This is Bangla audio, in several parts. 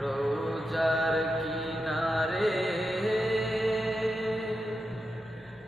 রোজার কিনারে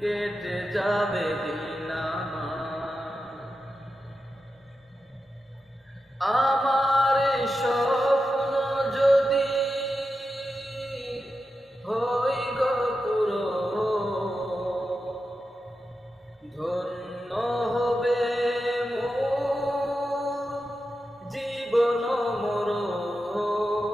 কেটে যাবে দিন আমার। স্বপ্ন যদি হই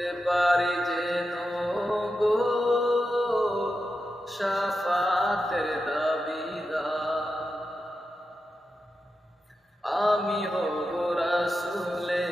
হতে পারি যেন গো। সাফাতের দাবিদার আমি হব রাসুলে।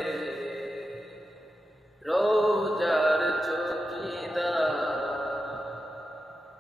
রোজার চকিদার।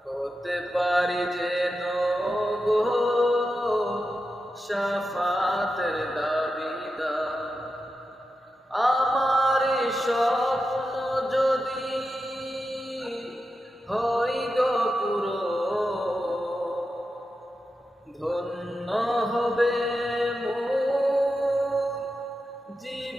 হতে পারি যেন গো। সাফাতের দাবিদার আমার এই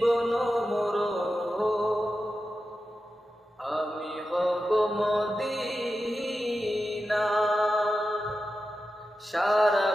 জীবন মোর আমি হব মদিনা। সারা